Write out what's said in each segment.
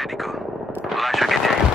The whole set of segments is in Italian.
medico. Lascia che ti aiuti.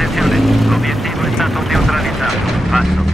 Attenzione, l'obiettivo è stato neutralizzato. Passo.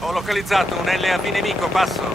Ho localizzato un LAV nemico, passo.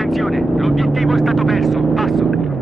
Attenzione, l'obiettivo è stato perso. Passo.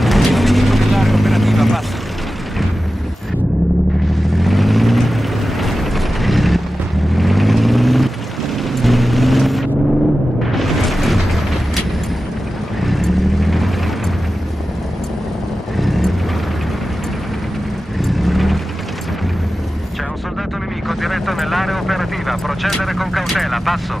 operativa, procedere con cautela, passo.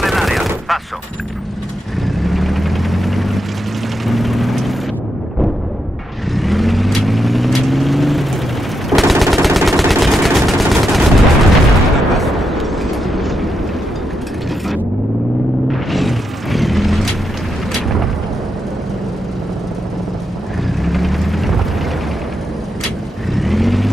Nell'area. Passo.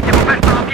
Auf dem Festland!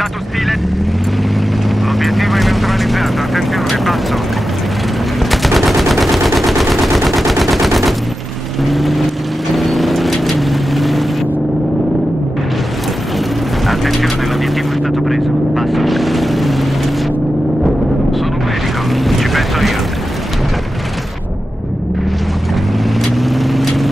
Stato stile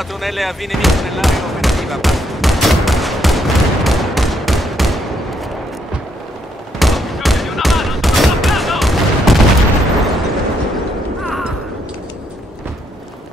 individuato un LAV nemico nell'area operativa. Ho!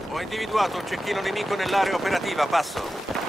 Ho individuato un cecchino nemico nell'area operativa. Passo.